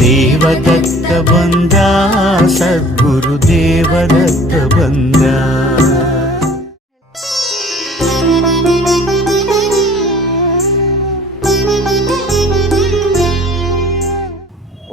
ದೇವದತ್ತ ಬಂದ ಸದ್ಗುರು ದೇವದತ್ತ ಬಂದ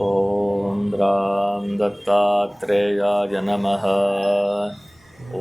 ॐ द्रां दत्तात्रेयाय नमः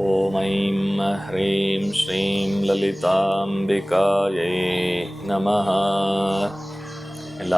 ॐ ऐं ह्रीं श्रीं ಲಲಿತಾಂಬಿಕಾಯೈ ನಮಃ ಎಲ್ಲ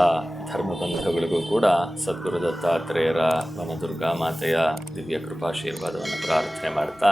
ಧರ್ಮಬಂಧುಗಳಿಗೂ ಕೂಡ ಸದ್ಗುರು ದತ್ತಾತ್ರೇಯರ ವನದುರ್ಗಾ ಮಾತೆಯ ದಿವ್ಯ ಕೃಪಾಶೀರ್ವಾದವನ್ನು ಪ್ರಾರ್ಥನೆ ಮಾಡ್ತಾ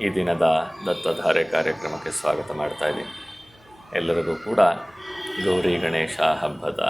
ಈ ದಿನದ ದತ್ತಧಾರೆ ಕಾರ್ಯಕ್ರಮಕ್ಕೆ ಸ್ವಾಗತ ಮಾಡ್ತಾ ಇದ್ದೀನಿ. ಎಲ್ಲರಿಗೂ ಕೂಡ ಗೌರಿ ಗಣೇಶ ಹಬ್ಬದ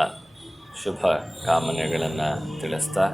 ಶುಭ ಕಾಮನೆಗಳನ್ನು ತಿಳಿಸ್ತಾ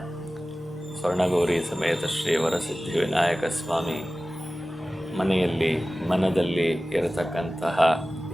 ಸ್ವರ್ಣಗೌರಿ ಸಮೇತ ಶ್ರೀ ವರಸಿದ್ಧಿ ವಿನಾಯಕ ಸ್ವಾಮಿ ಮನೆಯಲ್ಲಿ ಮನದಲ್ಲಿ ಇರತಕ್ಕಂತಹ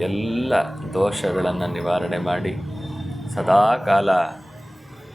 ಎಲ್ಲ ದೋಷಗಳನ್ನು ನಿವಾರಣೆ ಮಾಡಿ ಸದಾಕಾಲ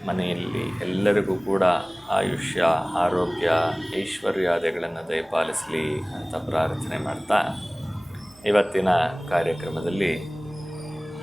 ಮನೆಯಲ್ಲಿ ಎಲ್ಲರಿಗೂ ಕೂಡ ಆಯುಷ್ಯ, ಆರೋಗ್ಯ, ಐಶ್ವರ್ಯಾದಿಗಳನ್ನು ದಯಪಾಲಿಸಲಿ ಅಂತ ಪ್ರಾರ್ಥನೆ ಮಾಡ್ತಾ ಇವತ್ತಿನ ಕಾರ್ಯಕ್ರಮದಲ್ಲಿ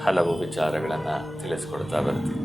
ಹಲವು ವಿಚಾರಗಳನ್ನು ತಿಳಿಸ್ಕೊಡ್ತಾ ಬರ್ತೀವಿ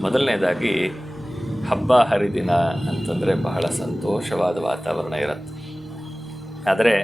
ಮೊದಲನೇದಾಗಿ, ಹಬ್ಬ ಹರಿದಿನ ಅಂತಂದರೆ ಬಹಳ ಸಂತೋಷವಾದ ವಾತಾವರಣ ಇರುತ್ತೆ. ಆದರೆ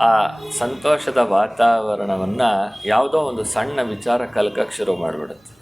ಆ ಸಂತೋಷದ ವಾತಾವರಣವನ್ನು ಯಾವುದೋ ಒಂದು ಸಣ್ಣ ವಿಚಾರ ಕಲ್ಕಕ್ಕೆ ಶುರು ಮಾಡಿಬಿಡುತ್ತೆ.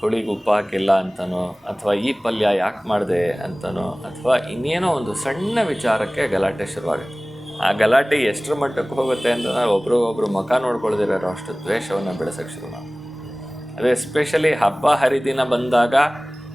ಹುಳಿಗೆ ಉಪ್ಪು ಹಾಕಿಲ್ಲ ಅಂತನೋ, ಅಥವಾ ಈ ಪಲ್ಯ ಯಾಕೆ ಮಾಡಿದೆ ಅಂತನೋ, ಅಥವಾ ಇನ್ನೇನೋ ಒಂದು ಸಣ್ಣ ವಿಚಾರಕ್ಕೆ ಗಲಾಟೆ ಶುರುವಾಗುತ್ತೆ. ಆ ಗಲಾಟೆ ಎಷ್ಟರ ಮಟ್ಟಕ್ಕೆ ಹೋಗುತ್ತೆ ಅಂತ ಒಬ್ರಿಗೊಬ್ರು ಮುಖ ನೋಡ್ಕೊಳ್ದಿರೋ ಅಷ್ಟು ದ್ವೇಷವನ್ನು ಬೆಳೆಸೋಕ್ಕೆ ಶುರು ಮಾಡಿ ಅದೇ ಎಸ್ಪೆಷಲಿ ಹಬ್ಬ ಹರಿದಿನ ಬಂದಾಗ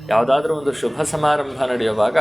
ಯಾವುದಾದ್ರೂ ಒಂದು ಶುಭ ಸಮಾರಂಭ ನಡೆಯುವಾಗ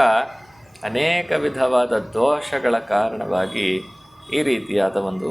ಅನೇಕ ವಿಧವಾದ ದೋಷಗಳ ಕಾರಣವಾಗಿ ಈ ರೀತಿಯಾದ ಒಂದು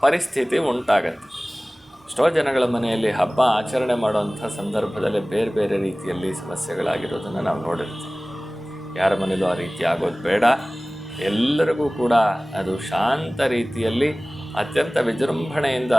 ಪರಿಸ್ಥಿತಿ ಉಂಟಾಗತ್ತೆ. ಎಷ್ಟೋ ಜನಗಳ ಮನೆಯಲ್ಲಿ ಹಬ್ಬ ಆಚರಣೆ ಮಾಡುವಂಥ ಸಂದರ್ಭದಲ್ಲಿ ಬೇರೆ ಬೇರೆ ರೀತಿಯಲ್ಲಿ ಸಮಸ್ಯೆಗಳಾಗಿರೋದನ್ನು ನಾವು ನೋಡಿರ್ತೀವಿ. ಯಾರ ಮನೇಲೂ ಆ ರೀತಿ ಆಗೋದು ಬೇಡ. ಎಲ್ಲರಿಗೂ ಕೂಡ ಅದು ಶಾಂತ ರೀತಿಯಲ್ಲಿ ಅತ್ಯಂತ ವಿಜೃಂಭಣೆಯಿಂದ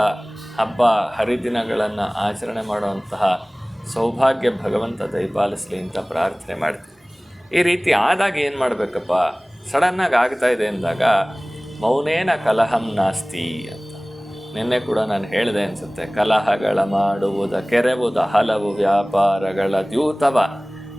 ಹಬ್ಬ ಹರಿದಿನಗಳನ್ನು ಆಚರಣೆ ಮಾಡುವಂತಹ ಸೌಭಾಗ್ಯ ಭಗವಂತ ದಯಪಾಲಿಸಲಿ ಅಂತ ಪ್ರಾರ್ಥನೆ ಮಾಡ್ತೀವಿ. ಈ ರೀತಿ ಆದಾಗ ಏನು ಮಾಡಬೇಕಪ್ಪ? ಸಡನ್ನಾಗಿ ಆಗ್ತಾ ಇದೆ ಅಂದಾಗ ಮೌನೇನ ಕಲಹಂ ನಾಸ್ತಿ ಅಂತ. ನಿನ್ನೆ ಕೂಡ ನಾನು ಹೇಳಿದೆ ಅನಿಸುತ್ತೆ, ಕಲಹಗಳ ಮಾಡುವುದ, ಕೆರೆವುದ, ಹಲವು ವ್ಯಾಪಾರಗಳ ದ್ಯೂತವ,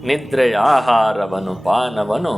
ನಿದ್ರೆಯ ಆಹಾರವನು, ಪಾನವನು,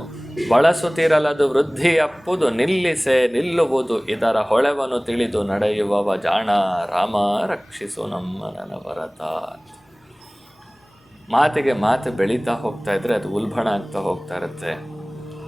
ಬಳಸುತ್ತಿರಲದು ವೃದ್ಧಿಯಪ್ಪುದು ನಿಲ್ಲಿಸೆ ನಿಲ್ಲುವುದು, ಇದರ ಹೊಳೆವನು ತಿಳಿದು ನಡೆಯುವವ, ಜಾಣ ರಾಮ ರಕ್ಷಿಸು ನಮ್ಮ ನನವರತ ಮಾತಿಗೆ ಮಾತು ಬೆಳೀತಾ ಹೋಗ್ತಾ ಇದ್ರೆ ಅದು ಉಲ್ಬಣ ಆಗ್ತಾ ಹೋಗ್ತಾ ಇರುತ್ತೆ.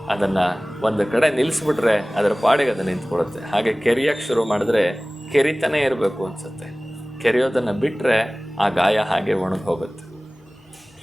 ಅದನ್ನು ಒಂದು ಕಡೆ ನಿಲ್ಲಿಸ್ಬಿಟ್ರೆ ಅದರ ಪಾಡಿಗೆ ಅದು ನಿಂತ್ಕೊಳ್ಳುತ್ತೆ. ಹಾಗೆ ಕೆರಿಯಕ್ಕೆ ಶುರು ಮಾಡಿದ್ರೆ ಕೆರಿತಾನೇ ಇರಬೇಕು ಅನಿಸುತ್ತೆ. ಕೆರೆಯೋದನ್ನು ಬಿಟ್ಟರೆ ಆ ಗಾಯ ಹಾಗೆ ಒಣಗಿ ಹೋಗುತ್ತೆ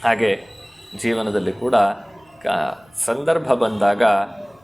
ಹಾಗೆ ಜೀವನದಲ್ಲಿ ಕೂಡ ಕ ಸಂದರ್ಭ ಬಂದಾಗ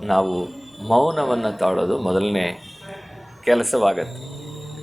ನಾವು ಮೌನವನ್ನು ತಾಳೋದು ಮೊದಲನೇ ಕೆಲಸವಾಗತ್ತೆ.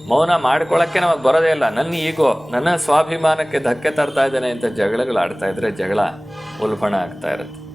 ಮೌನ ಮಾಡ್ಕೊಳ್ಳೋಕ್ಕೆ ನಮಗೆ ಬರೋದೇ ಇಲ್ಲ. ನನ್ನ ಈಗೋ, ನನ್ನ ಸ್ವಾಭಿಮಾನಕ್ಕೆ ಧಕ್ಕೆ ತರ್ತಾ ಇದ್ದೇನೆ ಅಂತ ಜಗಳಗಳು ಇದ್ರೆ ಜಗಳ ಉಲ್ಬಣ ಆಗ್ತಾ ಇರುತ್ತೆ.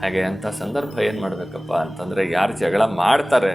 ಹಾಗೆ ಅಂಥ ಸಂದರ್ಭ ಏನು ಮಾಡಬೇಕಪ್ಪ ಅಂತಂದರೆ ಯಾರು ಜಗಳ ಮಾಡ್ತಾರೆ,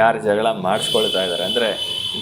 ಯಾರು ಜಗಳ ಮಾಡಿಸ್ಕೊಳ್ತಾ ಇದ್ದಾರೆ ಅಂದರೆ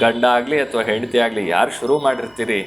ಗಂಡ ಆಗಲಿ ಅಥವಾ ಹೆಂಡತಿ ಆಗಲಿ ಯಾರು ಶುರು ಮಾಡಿರ್ತೀರಿ,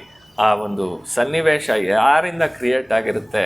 ಆ ಒಂದು ಸನ್ನಿವೇಶ ಯಾರಿಂದ ಕ್ರಿಯೇಟ್ ಆಗಿರುತ್ತೆ,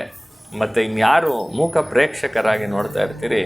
ಮತ್ತು ಇನ್ಯಾರು ಮೂಕ ಪ್ರೇಕ್ಷಕರಾಗಿ ನೋಡ್ತಾ ಇರ್ತೀರಿ,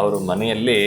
ಅವರು ಮನೆಯಲ್ಲಿ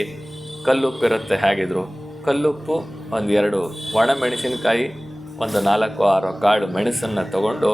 ಕಲ್ಲುಪ್ಪಿರುತ್ತೆ ಹೇಗಿದ್ರು. ಕಲ್ಲುಪ್ಪು ಒಂದು ಎರಡು ಒಣ ಮೆಣಸಿನಕಾಯಿ, ಒಂದು ನಾಲ್ಕು ಆರು ಕಾಳು ಮೆಣಸನ್ನು ತಗೊಂಡು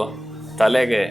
ತಲೆಗೆ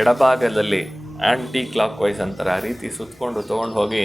ಎಡಭಾಗದಲ್ಲಿ ಆ್ಯಂಟಿ ಕ್ಲಾಕ್ ವೈಸ್ ಅಂತಾರೆ ಆ ರೀತಿ ಸುತ್ತಕೊಂಡು ತೊಗೊಂಡು ಹೋಗಿ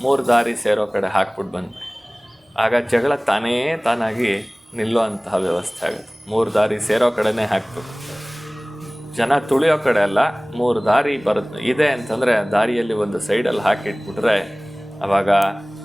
ಮೂರು ದಾರಿ ಸೇರೋ ಕಡೆ ಹಾಕ್ಬಿಟ್ಟು ಬಂದ್ವಿ. ಆಗ ಜಗಳ ತಾನೇ ತಾನಾಗಿ ನಿಲ್ಲುವಂತಹ ವ್ಯವಸ್ಥೆ ಆಗುತ್ತೆ. ಮೂರು ದಾರಿ ಸೇರೋ ಕಡೆನೇ ಹಾಕ್ಬೇಕು. ಜನ ತುಳಿಯೋ ಕಡೆ ಅಲ್ಲ, ಮೂರು ದಾರಿ ಬರುತ್ತೆ ಇದೆ ಅಂತಂದರೆ ದಾರಿಯಲ್ಲಿ ಒಂದು ಸೈಡಲ್ಲಿ ಹಾಕಿಟ್ಬಿಟ್ರೆ ಆವಾಗ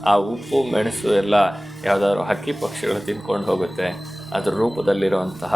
ಆ ಉಪ್ಪು, ಮೆಣಸು ಎಲ್ಲ ಯಾವುದಾದ್ರು ಹಕ್ಕಿ ಪಕ್ಷಿಗಳು ತಿನ್ಕೊಂಡು ಹೋಗುತ್ತೆ. ಅದ್ರ ರೂಪದಲ್ಲಿರುವಂತಹ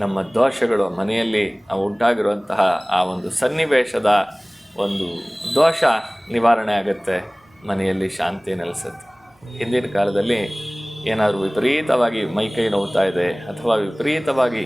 ನಮ್ಮ ದೋಷಗಳು ಮನೆಯಲ್ಲಿ ಉಂಟಾಗಿರುವಂತಹ ಆ ಒಂದು ಸನ್ನಿವೇಶದ ಒಂದು ದೋಷ ನಿವಾರಣೆ ಆಗುತ್ತೆ, ಮನೆಯಲ್ಲಿ ಶಾಂತಿ ನೆಲೆಸುತ್ತೆ. ಹಿಂದಿನ ಕಾಲದಲ್ಲಿ ಏನಾದರೂ ವಿಪರೀತವಾಗಿ ಮೈಕೈ ನೋವುತ್ತಾ ಇದೆ ಅಥವಾ ವಿಪರೀತವಾಗಿ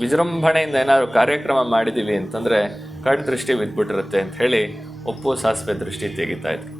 ವಿಜೃಂಭಣೆಯಿಂದ ಏನಾದರೂ ಕಾರ್ಯಕ್ರಮ ಮಾಡಿದ್ದೀವಿ ಅಂತಂದರೆ ಕಡ್ ದೃಷ್ಟಿ ಬಿದ್ದುಬಿಟ್ಟಿರುತ್ತೆ ಅಂತ ಹೇಳಿ ಉಪ್ಪು ಸಾಸಿವೆ ದೃಷ್ಟಿ ತೆಗಿತಾ ಇದ್ರು.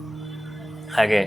ಹಾಗೆ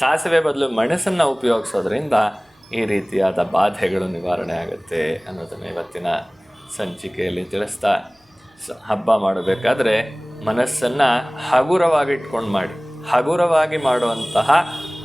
ಸಾಸಿವೆ ಬದಲು ಮೆಣಸನ್ನು ಉಪಯೋಗಿಸೋದ್ರಿಂದ ಈ ರೀತಿಯಾದ ಬಾಧೆಗಳು ನಿವಾರಣೆ ಆಗುತ್ತೆ ಅನ್ನೋದನ್ನು ಇವತ್ತಿನ ಸಂಚಿಕೆಯಲ್ಲಿ ತಿಳಿಸ್ತಾ ಹಬ್ಬ ಮಾಡಬೇಕಾದ್ರೆ ಮನಸ್ಸನ್ನು ಹಗುರವಾಗಿಟ್ಕೊಂಡು ಮಾಡಿ. ಹಗುರವಾಗಿ ಮಾಡುವಂತಹ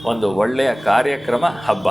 ಒಂದು ಒಳ್ಳೆಯ ಕಾರ್ಯಕ್ರಮ ಹಬ್ಬ.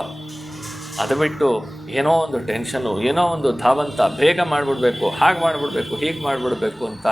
ಅದು ಬಿಟ್ಟು ಏನೋ ಒಂದು ಟೆನ್ಷನು, ಏನೋ ಒಂದು ಧಾವಂತ, ಬೇಗ ಮಾಡಿಬಿಡ್ಬೇಕು, ಹಾಗೆ ಮಾಡಿಬಿಡ್ಬೇಕು, ಹೀಗೆ ಮಾಡಿಬಿಡ್ಬೇಕು ಅಂತ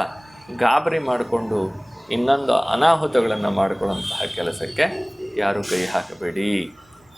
ಗಾಬರಿ ಮಾಡಿಕೊಂಡು ಇನ್ನೊಂದು ಅನಾಹುತಗಳನ್ನು ಮಾಡಿಕೊಳ್ಳುವಂತಹ ಕೆಲಸಕ್ಕೆ ಯಾರೂ ಕೈ ಹಾಕಬೇಡಿ.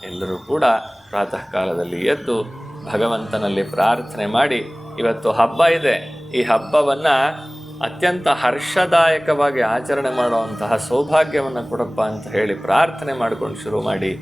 ಎಲ್ಲರೂ ಕೂಡ ಪ್ರಾತಃ ಕಾಲದಲ್ಲಿ ಎದ್ದು ಭಗವಂತನಲ್ಲಿ ಪ್ರಾರ್ಥನೆ ಮಾಡಿ, ಇವತ್ತು ಹಬ್ಬ ಇದೆ. ಈ ಹಬ್ಬವನ್ನು ಅತ್ಯಂತ ಹರ್ಷದಾಯಕವಾಗಿ ಆಚರಣೆ ಮಾಡುವಂತಹ ಸೌಭಾಗ್ಯವನ್ನು ಕೊಡಪ್ಪ ಅಂತ ಹೇಳಿ ಪ್ರಾರ್ಥನೆ ಮಾಡಿಕೊಂಡು ಶುರು ಮಾಡಿ.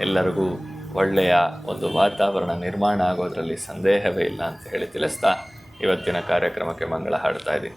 ಎಲ್ಲರಿಗೂ ಒಳ್ಳೆಯ ಒಂದು ವಾತಾವರಣ ನಿರ್ಮಾಣ ಆಗೋದರಲ್ಲಿ ಸಂದೇಹವೇ ಇಲ್ಲ ಅಂತ ಹೇಳಿ ತಿಳಿಸ್ತಾ ಇವತ್ತಿನ ಕಾರ್ಯಕ್ರಮಕ್ಕೆ ಮಂಗಳ ಹಾಡ್ತಾ ಇದ್ದೀನಿ.